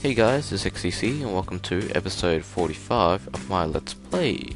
Hey guys, is xtc and welcome to episode 45 of my Let's Play.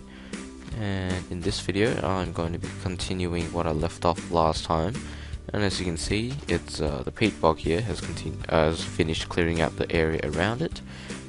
And in this video I'm going to be continuing what I left off last time. And as you can see, it's uh, the peat bog here has, continu has finished clearing out the area around it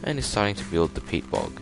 and is starting to build the peat bog.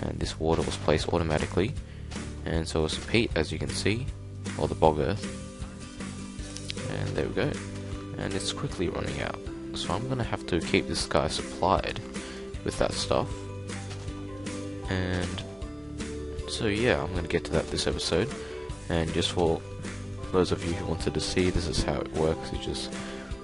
And this water was placed automatically. And so the peat as you can see, or the bog earth. And there we go. And it's quickly running out so I'm gonna have to keep this guy supplied with that stuff. And so yeah, I'm gonna get to that this episode. And just for those of you who wanted to see, this is how it works. It just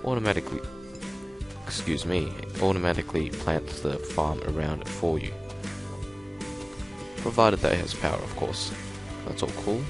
automatically, excuse me, automatically plants the farm around it for you. Provided that it has power, of course. That's all cool.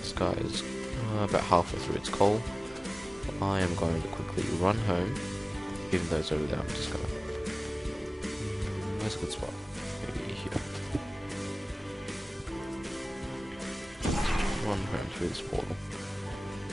This guy is uh, about halfway through its coal. I am going to quickly run home even though it's over there, I'm just gonna... Mm, Where's a good spot? Maybe here. Run home through this portal.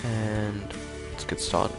And let's get started.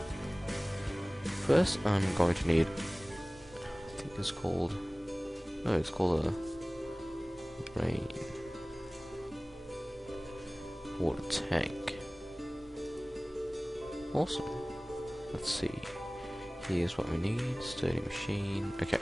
First, I'm going to need... I think it's called... No, it's called a... Rain... Water tank. Awesome. Let's see. Here's what we need. Sturdy machine. Okay,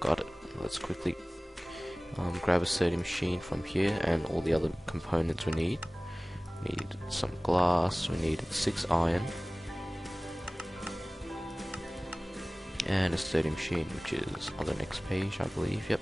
got it. Let's quickly um, grab a sturdy machine from here and all the other components we need. We need some glass. We need six iron. And a sturdy machine, which is on the next page, I believe. Yep.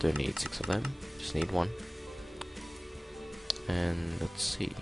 Don't need six of them. Just need one. And let's see.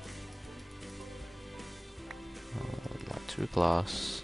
Uh, two glass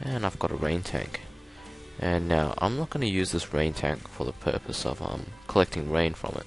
and I've got a rain tank. And now, I'm not going to use this rain tank for the purpose of um, collecting rain from it.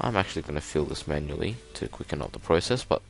I'm actually going to fill this manually to quicken up the process, but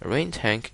a rain tank,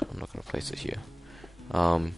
I'm not going to place it here. Um,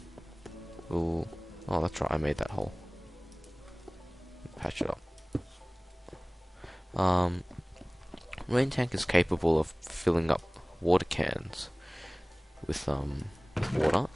oh, that's right, I made that hole. Patch it up. Um, rain tank is capable of filling up water cans with um, water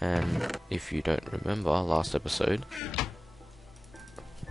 and if you don't remember last episode,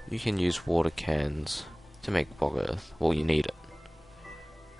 you can use water cans to make bog earth. Well, you need it.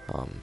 Um,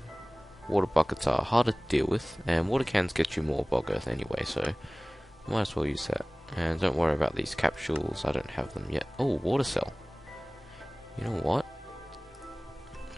water buckets are harder to deal with, and water cans get you more bog earth anyway, so might as well use that. And don't worry about these capsules, I don't have them yet. Oh, water cell. You know what?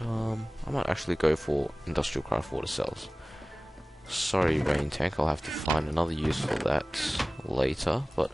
Um, I might actually go for industrial craft water cells. Sorry, rain tank, I'll have to find another use for that later, but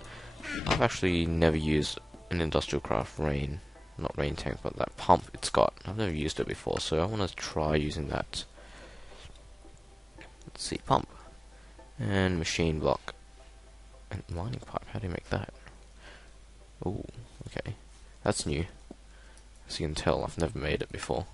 I've actually never used an industrial craft rain, not rain tank, but that pump it's got. I've never used it before, so I want to try using that. Let's see, pump. And machine block. And mining pipe, how do you make that? Oh, okay. That's new. As you can tell, I've never made it before.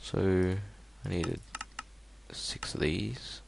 So, I needed six of these.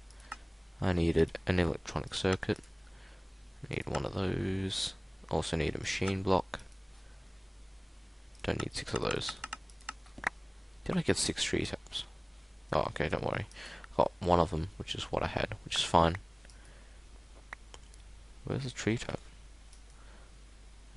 I needed an electronic circuit. Need one of those. Also need a machine block. Don't need six of those. Did I get six tree taps? Oh, okay, don't worry. Got one of them, which is what I had, which is fine. Where's the tree tap?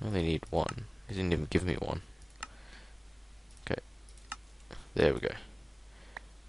I only need one. He didn't even give me one. Okay. There we go.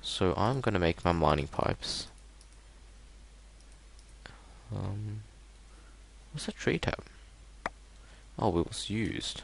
So I'm going to make my mining pipes. Um, what's a tree tap? Oh, it was used.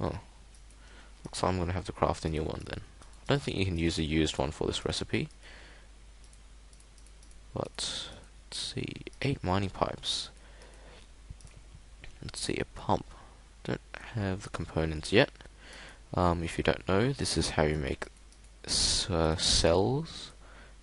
Oh. Looks like I'm going to have to craft a new one then. I don't think you can use a used one for this recipe. But, let's see, 8 mining pipes. Let's see, a pump. Don't have the components yet. Um, if you don't know, this is how you make uh, cells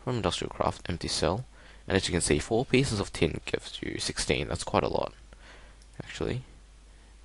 from Industrial Craft, empty cell. And as you can see, 4 pieces of tin gives you 16. That's quite a lot, actually.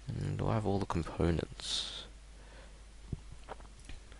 And do I have all the components?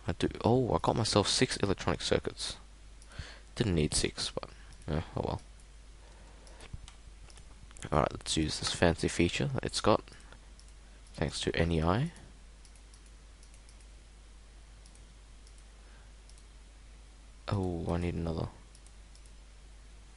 I do. Oh, I got myself 6 electronic circuits. Didn't need 6, but oh well. Alright, let's use this fancy feature that it's got. Thanks to NEI. Oh, I need another.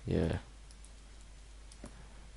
Yeah.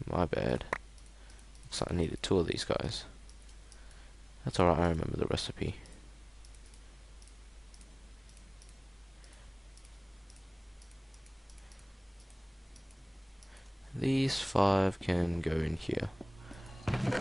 My bad. Looks like I needed two of these guys. That's alright, I remember the recipe. These five can go in here.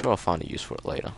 Sure, I'll find a use for it later.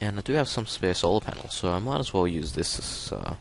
And I do have some spare solar panels, so I might as well use this uh,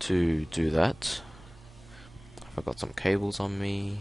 to do that. I've got some cables on me.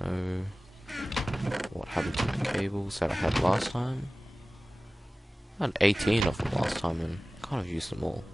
No. What happened to my cables that I had last time? I had 18 of them last time and kind of used them all.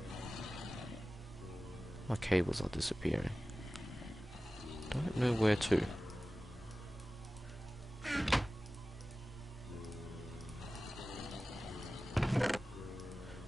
My cables are disappearing. Don't know where to.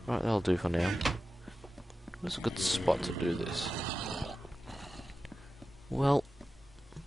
Right, that'll do for now. Where's a good spot to do this? Well,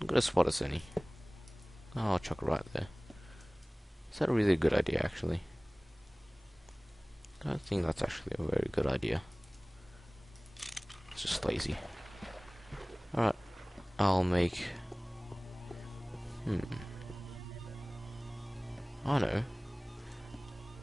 I'm gonna spot us any. Oh, I'll chuck it right there. Is that really a really good idea, actually? I don't think that's actually a very good idea. It's just lazy. Alright, I'll make... Hmm. I know.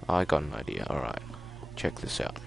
I got an idea, alright. Check this out.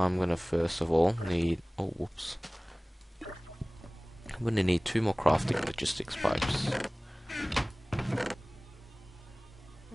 I'm gonna first of all need... Oh, whoops. I'm gonna need two more crafting logistics pipes.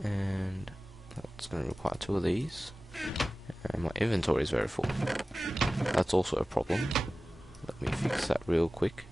And that's gonna require two of these. And my inventory is very full. That's also a problem. Let me fix that real quick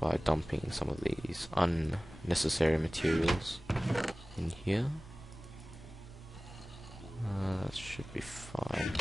by dumping some of these unnecessary materials in here. Uh, that should be fine.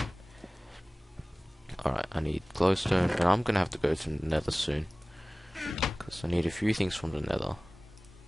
Alright, I need glowstone, and I'm gonna have to go to the nether soon. Because I need a few things from the nether.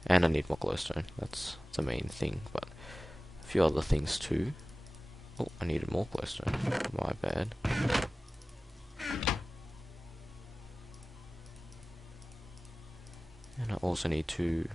And I need more glowstone. That's the main thing, but a few other things too. Oh, I needed more glowstone. My bad. And I also need to...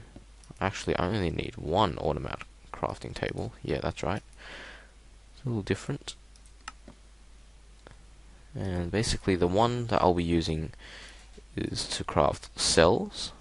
Actually, I only need one automatic crafting table. Yeah, that's right. It's a little different. And basically the one that I'll be using is to craft cells.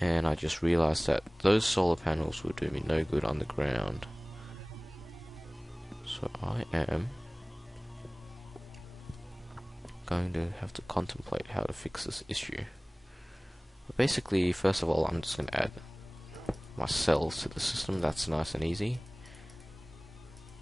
And I just realized that those solar panels will do me no good on the ground so I am going to have to contemplate how to fix this issue. But basically first of all I'm just going to add my cells to the system. That's nice and easy.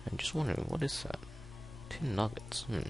And just wondering what is that tin nuggets hmm.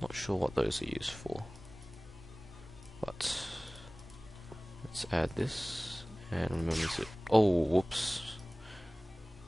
Not sure what those are used for. But let's add this and remember to oh whoops.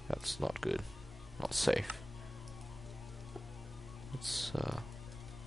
That's not good. Not safe. Let's uh,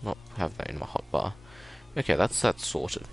not have that in my hotbar okay that's that sorted.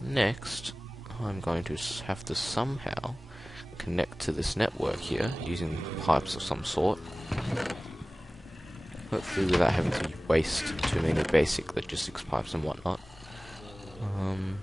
Next I'm going to have to somehow connect to this network here using pipes of some sort hopefully without having to waste too many basic logistics pipes and whatnot um,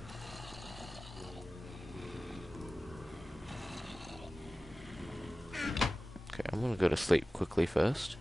okay, I'm gonna go to sleep quickly first.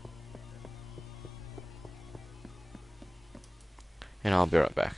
And I'll be right back.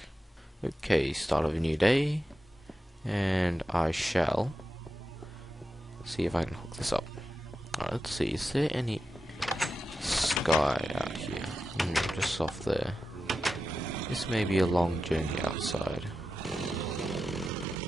Okay, start of a new day. And I shall see if I can hook this up. Alright, let's see. Is there any sky out here? Mm, just off there. This may be a long journey outside.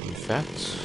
In fact,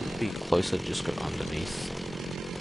would be closer to just go underneath.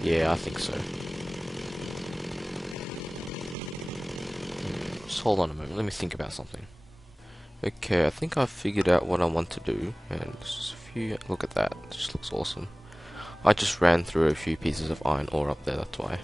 Yeah, I think so. Hmm, just hold on a moment, let me think about something. Okay, I think I've figured out what I want to do, and just a few, look at that, it just looks awesome. I just ran through a few pieces of iron ore up there, that's why.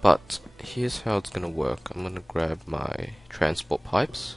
But, here's how it's gonna work. I'm gonna grab my transport pipes,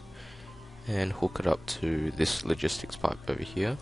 and hook it up to this logistics pipe over here.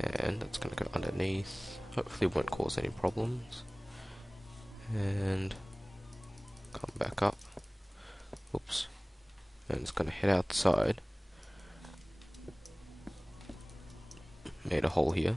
And that's going to go underneath. Hopefully it won't cause any problems. And come back up. Oops. And it's going to head outside. Made a hole here.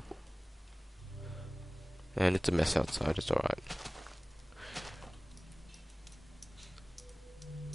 And it's a mess outside. It's alright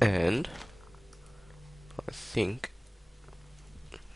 and I think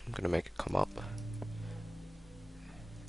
I'm gonna make it come up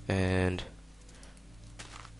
and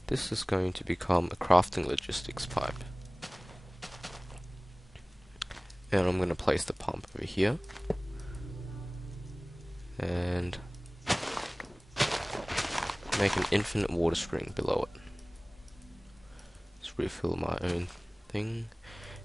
this is going to become a crafting logistics pipe. And I'm going to place the pump over here. And make an infinite water spring below it. Just refill my own thing.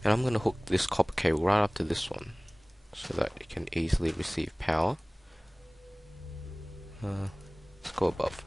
And I'm going to hook this copper cable right up to this one so that it can easily receive power. Uh, let's go above.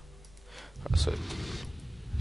Right, so,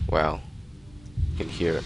wow, you can hear it.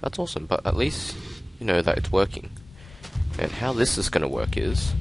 That's awesome, but at least you know that it's working. And how this is going to work is,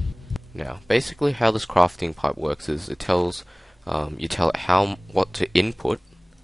now, basically how this crafting pipe works is it tells, um, you tell it how, what to input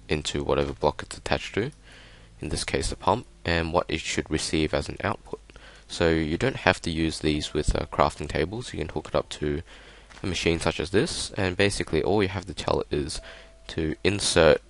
into whatever block it's attached to, in this case the pump, and what it should receive as an output. So you don't have to use these with uh, crafting tables, you can hook it up to a machine such as this, and basically all you have to tell it is to insert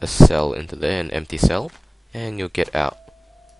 a cell into there, an empty cell, and you'll get out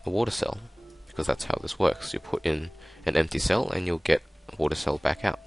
a water cell, because that's how this works. You put in an empty cell and you'll get a water cell back out.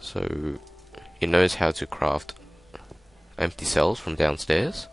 So it knows how to craft empty cells from downstairs,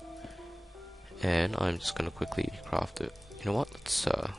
and I'm just going to quickly craft it. You know what? Let's uh,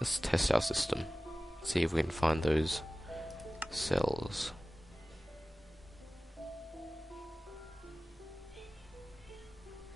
let's test our system. See if we can find those cells.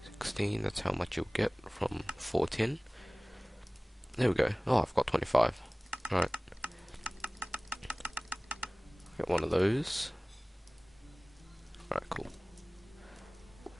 Sixteen. That's how much you'll get from fourteen. There we go. Oh, I've got twenty-five. All right. Get one of those. Alright, cool.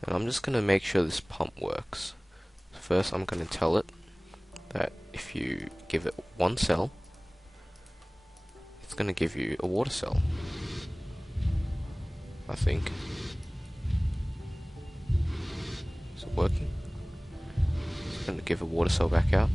And I'm just going to make sure this pump works. First, I'm going to tell it that if you give it one cell, it's going to give you a water cell. I think. Is it working? It's going to give a water cell back out.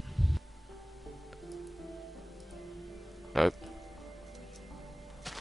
Nope.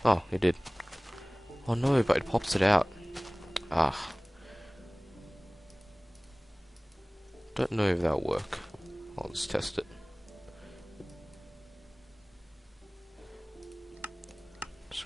Oh, it did. Oh no, but it pops it out. Ah. Don't know if that'll work. I'll just test it.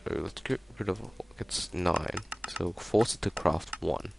So let's get rid of it's nine. So force it to craft one.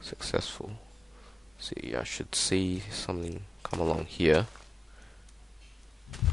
Successful. See, I should see something come along here.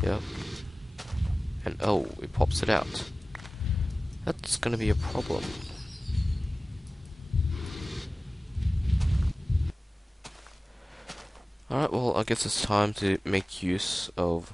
Yep. And oh, it pops it out. That's gonna be a problem. Alright, well, I guess it's time to make use of...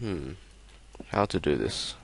Hmm. How to do this?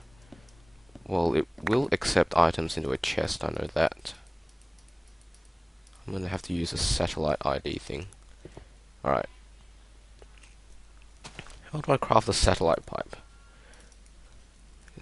Well, it will accept items into a chest, I know that. I'm gonna have to use a satellite ID thing. Alright. How do I craft a satellite pipe?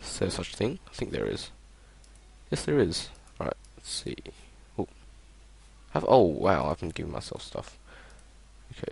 Is there such a thing? I think there is. Yes, there is. Alright, let's see. Oh. Have, oh, wow, I've been giving myself stuff. Okay,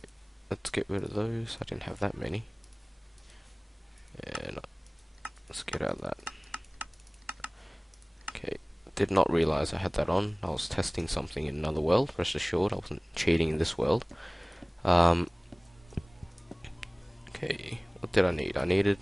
let's get rid of those. I didn't have that many. And let's get out of that. Okay, did not realize I had that on. I was testing something in another world. Rest assured, I wasn't cheating in this world. Um, Okay, what did I need? I needed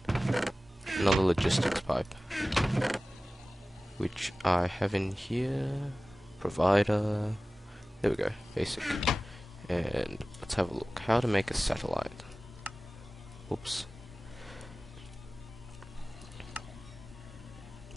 another logistics pipe. Which I have in here. Provider. There we go, basic. And let's have a look. How to make a satellite. Oops.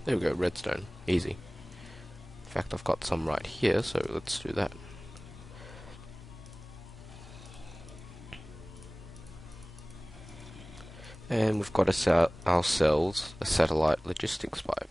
There we go, redstone. Easy. In fact, I've got some right here, so let's do that. And we've got a ourselves a satellite logistics pipe.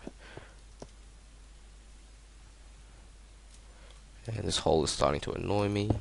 And this hole is starting to annoy me.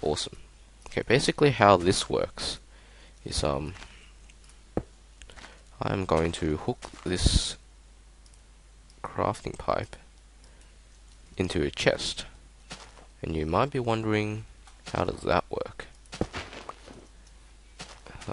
Awesome. Okay, basically how this works is um I'm going to hook this crafting pipe into a chest. And you might be wondering how does that work?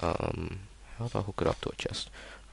Um, how do I hook it up to a chest?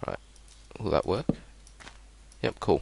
Right, will that work? Yep, cool.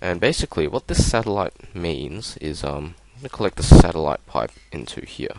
And basically, what this satellite means is um, I'm going to collect the satellite pipe into here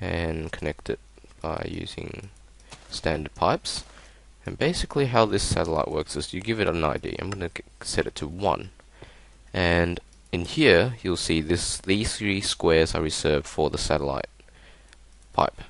and connect it by using standard pipes. And basically how this satellite works is you give it an ID. I'm going to set it to 1. And in here, you'll see this these three squares are reserved for the satellite pipe.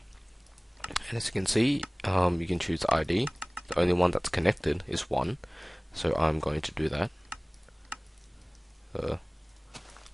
And as you can see, um, you can choose ID. The only one that's connected is 1. So I'm going to do that. Uh,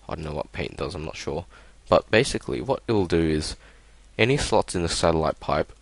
I don't know what paint does, I'm not sure. But basically, what it will do is any slots in the satellite pipe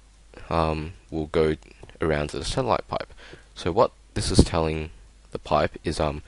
um, will go around to the satellite pipe. So what this is telling the pipe is um,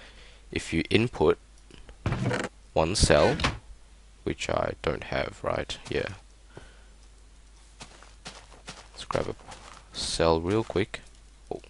if you input one cell, which I don't have right here. Let's grab a cell real quick. Oh,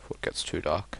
before it gets too dark.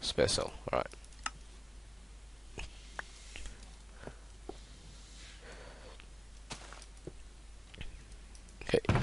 Spare cell, alright.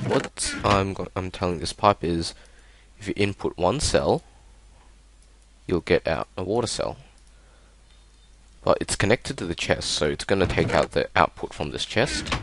What I'm I'm telling this pipe is, if you input one cell, you'll get out a water cell. But it's connected to the chest, so it's going to take out the output from this chest.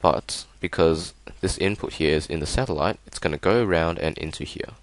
But because this input here is in the satellite, it's going to go around and into here.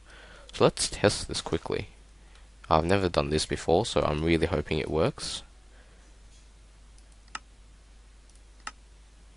So let's test this quickly. I've never done this before, so I'm really hoping it works.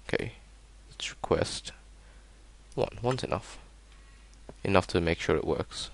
Okay, let's request one. One's enough. Enough to make sure it works.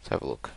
Let's have a look.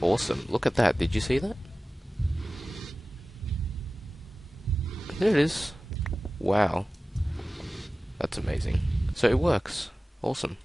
Awesome. Look at that. Did you see that? There it is. Wow. That's amazing. So it works. Awesome.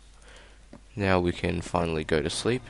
Now we can finally go to sleep.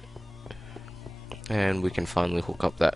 And we can finally hook up that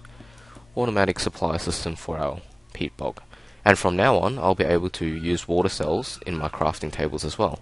automatic supply system for our peat bog. And from now on, I'll be able to use water cells in my crafting tables as well.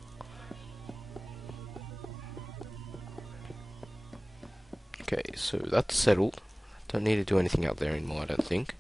Okay, so that's settled. Don't need to do anything out there anymore, I don't think.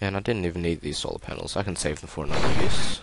And I didn't even need these solar panels. I can save them for another use.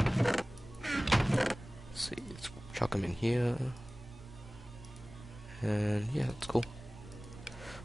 Let's see, let's chuck them in here. And yeah, that's cool.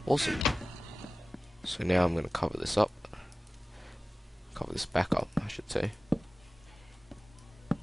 Awesome. So now I'm going to cover this up. Cover this back up, I should say.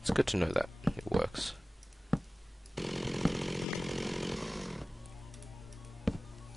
It's good to know that it works.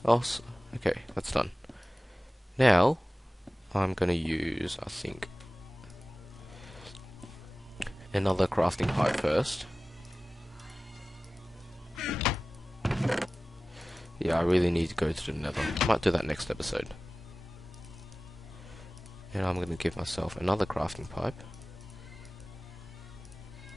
Also, okay, that's done. Now, I'm going to use, I think, another crafting pipe first. Yeah, I really need to go to the nether. Might do that next episode. And I'm going to give myself another crafting pipe.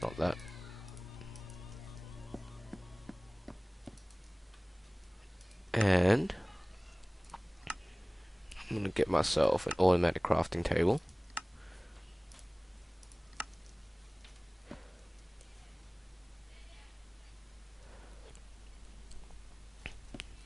Not that. And I'm going to get myself an automatic crafting table.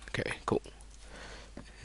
Okay, cool.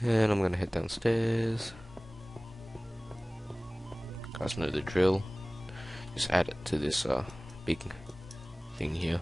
And I'm going to head downstairs guys know the drill. Just add it to this uh, big thing here.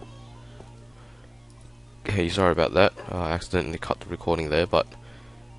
Okay, sorry about that. Uh, I accidentally cut the recording there, but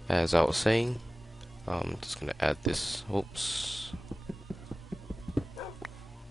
as I was saying, I'm just going to add this. Oops.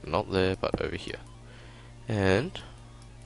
Not there, but over here. And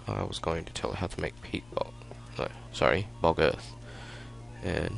I was going to tell it how to make peat bog. No, sorry, bog earth. And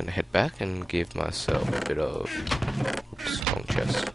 gonna head back and give myself a bit of oops, long chest.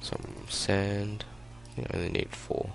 Some sand. I only need four.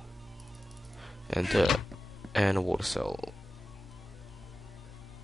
And dirt. And a water cell.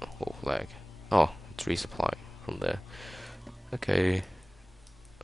Oh lag. Oh, it's resupplying from there. Okay.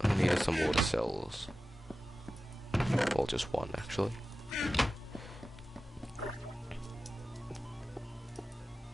I need some water cells. Or just one actually.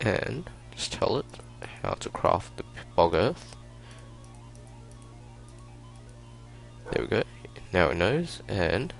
And just tell it how to craft the bog earth. There we go. Now it knows, and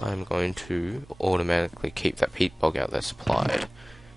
I'm going to automatically keep that peat bog out there supplied.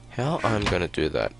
How I'm going to do that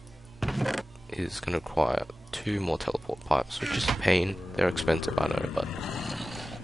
is going to require two more teleport pipes, which is a pain. They're expensive, I know, but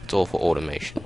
it's all for automation.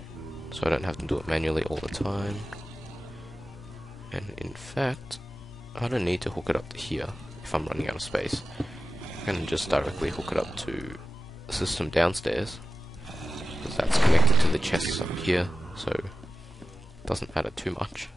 So I don't have to do it manually all the time. And in fact, I don't need to hook it up to here if I'm running out of space. can just directly hook it up to the system downstairs. Because that's connected to the chests up here so it doesn't matter too much.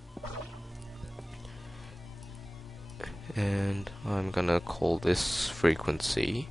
And I'm gonna call this frequency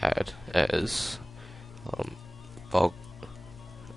add as um, bog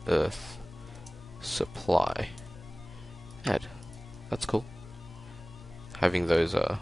earth supply. Add. That's cool having those uh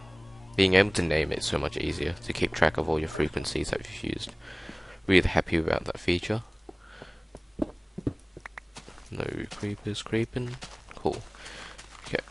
being able to name it so much easier to keep track of all your frequencies that you've used. Really happy about that feature. No creepers creeping. Cool. Okay.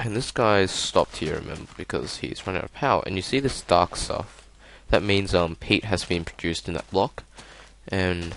And this guy's stopped here remember because he's run out of power. And you see this dark stuff? That means um, peat has been produced in that block, and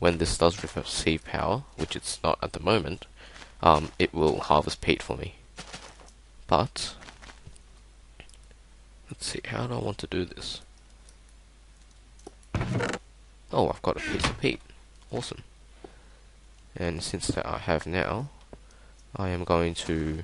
when this does receive power, which it's not at the moment, um, it will harvest peat for me. But, let's see, how do I want to do this? Oh, I've got a piece of peat. Awesome. And since that I have now, I am going to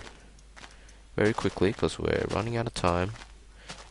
very quickly, because we're running out of time,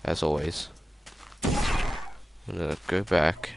as always, I'm gonna go back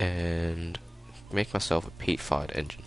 and make myself a peat-fired engine.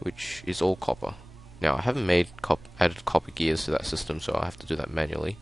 Which is all copper. Now, I haven't made cop added copper gears to that system, so I have to do that manually.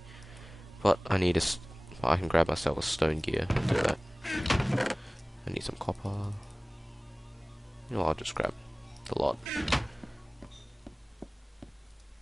But I need a... I can grab myself a stone gear and do that. I need some copper. Know, I'll just grab the lot.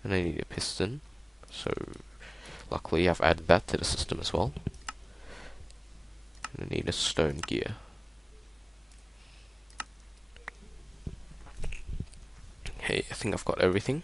And I need a piston. So Luckily I've added that to the system as well. And I need a stone gear. Okay, I think I've got everything.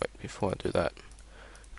Wait, before I do that,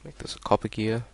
make this a copper gear.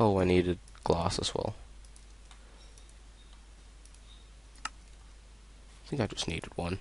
Oh, I needed glass as well. I think I just needed one.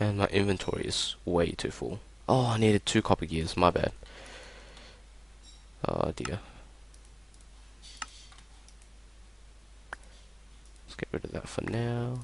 And my inventory is way too full. Oh, I needed two copper gears, my bad. Oh dear. Let's get rid of that for now.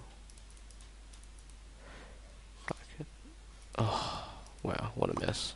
Oh, wow, what a mess.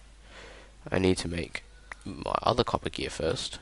I need to make my other copper gear first.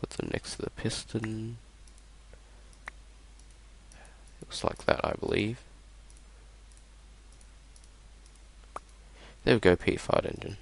Put them next to the piston. Looks like that, I believe. There we go, peat-fired engine.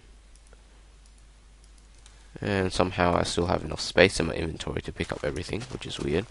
And somehow I still have enough space in my inventory to pick up everything, which is weird.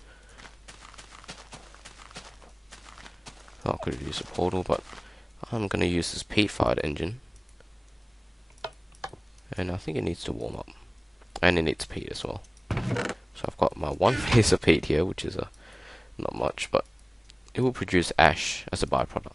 I could have used a portal, but I'm going to use this peat-fired engine. And I think it needs to warm up. And it needs peat as well. So I've got my one piece of peat here, which is a not much, but it will produce ash as a byproduct.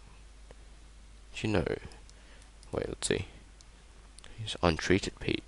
Do you know Wait, let's see. Use untreated peat.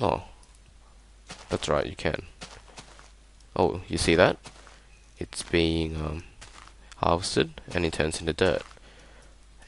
Oh. That's right, you can. Oh, you see that? It's being um, harvested and it turns into dirt.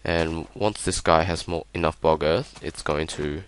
And once this guy has more enough bog earth, it's going to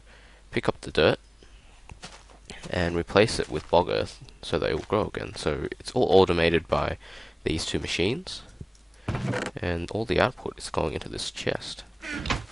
pick up the dirt and replace it with bog earth so that it will grow again. So it's all automated by these two machines and all the output is going into this chest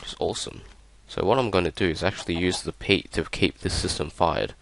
which is awesome. So what I'm going to do is actually use the peat to keep this system fired.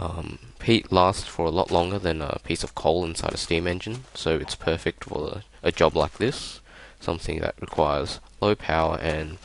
Um, peat lasts for a lot longer than a piece of coal inside a steam engine, so it's perfect for a, a job like this, something that requires low power and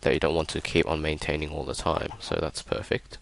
that you don't want to keep on maintaining all the time, so that's perfect.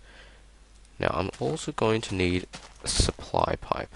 Now I'm also going to need a supply pipe,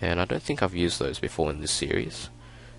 and I don't think I've used those before in this series,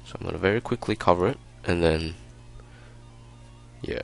so I'm going to very quickly cover it, and then yeah.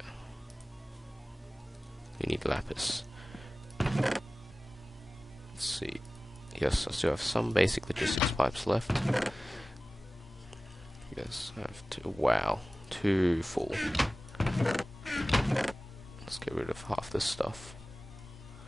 We need lapis. Let's see. Yes, I still have some basic logistics pipes left. Yes, I have two. Wow. two full. Let's get rid of half this stuff.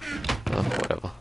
Oh, whatever.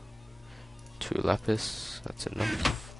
Two lapis, that's enough.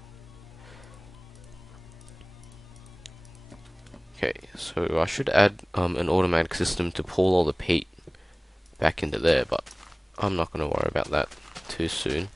Okay, so I should add um, an automatic system to pull all the peat back into there, but I'm not going to worry about that too soon.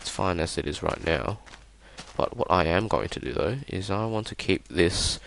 It's fine as it is right now. But what I am going to do though, is I want to keep this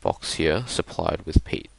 box here supplied with peat.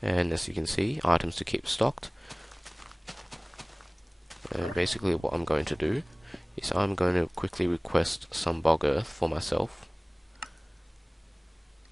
and as you can see items to keep stocked. And basically what I'm going to do is I'm going to quickly request some bog earth for myself.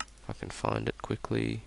If I can find it quickly.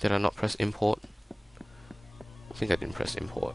Did I not press import? I think I didn't press import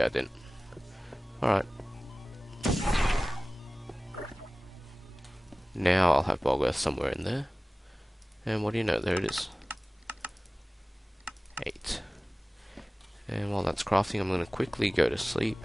yeah I didn't alright Now I'll have bog earth somewhere in there. And what do you know, there it is. 8. And while that's crafting, I'm going to quickly go to sleep.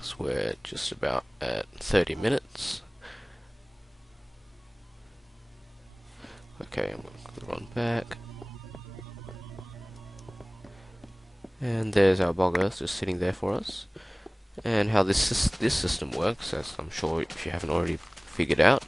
So we're just about at 30 minutes. Okay, I'm going to run back. And there's our bog earth just sitting there for us and how this this system works, as I'm sure if you haven't already figured out,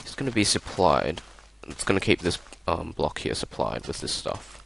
it's going to be supplied. It's going to keep this um, block here supplied with this stuff.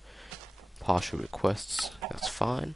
Partial requests, that's fine.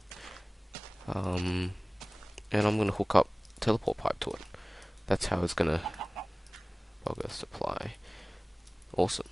Um, and I'm going to hook up teleport pipe to it. That's how it's going to bugger supply. Awesome.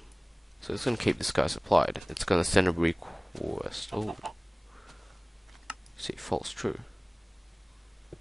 So it's going to keep this guy supplied. It's going to send a request. Oh. See, false true.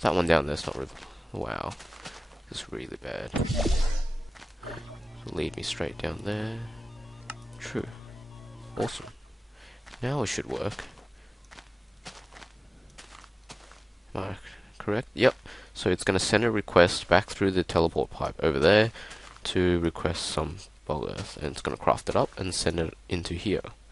That one down there's not really... Wow. Is really bad. lead me straight down there. True. Awesome. Now it should work. Am I correct? Yep. So it's going to send a request back through the teleport pipe over there to request some bog earth. And it's going to craft it up and send it into here.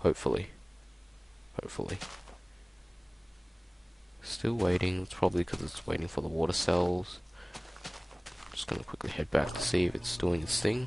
Hopefully. Hopefully. Still waiting. It's probably because it's waiting for the water cells. Just gonna quickly head back to see if it's doing its thing.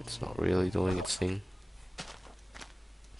It's not really doing its thing.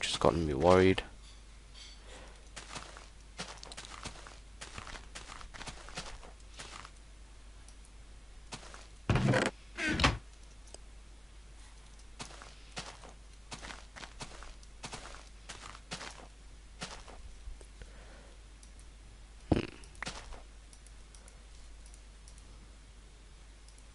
Just gotten me worried.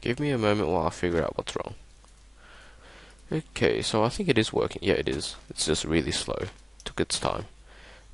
Give me a moment while I figure out what's wrong. Okay, so I think it is working. Yeah, it is. It's just really slow. Took its time.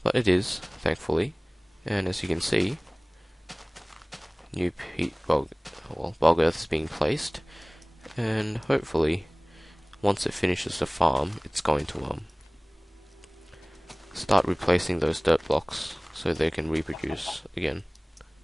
But it is, thankfully. And as you can see, new peat bog, well, bog earth is being placed. And hopefully, once it finishes the farm, it's going to um start replacing those dirt blocks so they can reproduce again.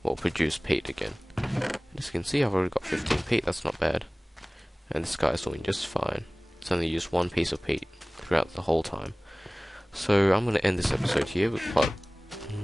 Well, produce peat again. As you can see, I've already got 15 peat, that's not bad. And this guy's doing just fine. It's only used one piece of peat throughout the whole time. So I'm going to end this episode here with quite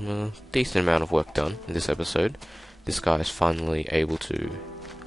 a decent amount of work done in this episode. This guy is finally able to,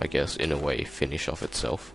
I guess, in a way, finish off itself.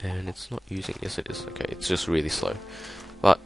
And it's not using, yes it is, okay, it's just really slow. But,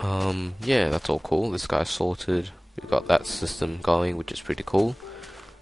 um, yeah, that's all cool. This guy's sorted. We've got that system going, which is pretty cool.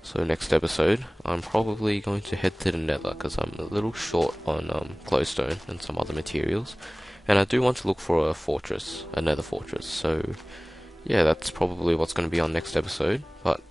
So next episode, I'm probably going to head to the nether because I'm a little short on um, glowstone and some other materials. And I do want to look for a fortress, a nether fortress. So yeah, that's probably what's going to be on next episode. But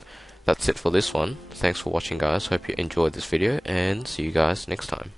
that's it for this one. Thanks for watching guys, hope you enjoyed this video and see you guys next time.